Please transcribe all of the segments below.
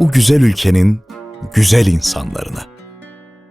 bu güzel ülkenin güzel insanlarına.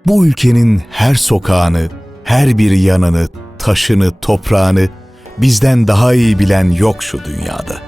Bu ülkenin her sokağını, her bir yanını, taşını, toprağını bizden daha iyi bilen yok şu dünyada.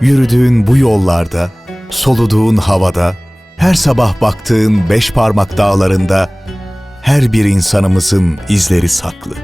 Yürüdüğün bu yollarda, soluduğun havada, her sabah baktığın beş parmak dağlarında her bir insanımızın izleri saklı.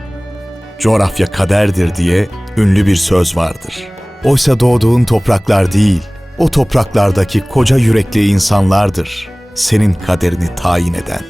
Coğrafya kaderdir diye ünlü bir söz vardır. Oysa doğduğun topraklar değil, o topraklardaki koca yürekli insanlardır senin kaderini tayin eden.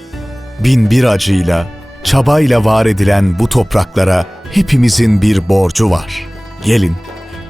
Bin bir acıyla, çabayla var edilen bu topraklara hepimizin bir borcu var. Gelin,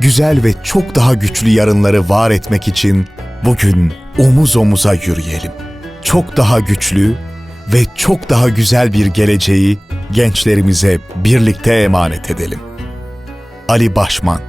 güzel ve çok daha güçlü yarınları var etmek için bugün omuz omuza yürüyelim. Çok daha güçlü ve çok daha güzel bir geleceği gençlerimize birlikte emanet edelim. Ali Başman,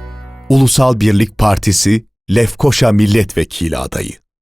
Ulusal Birlik Partisi Lefkoşa Milletvekili adayı.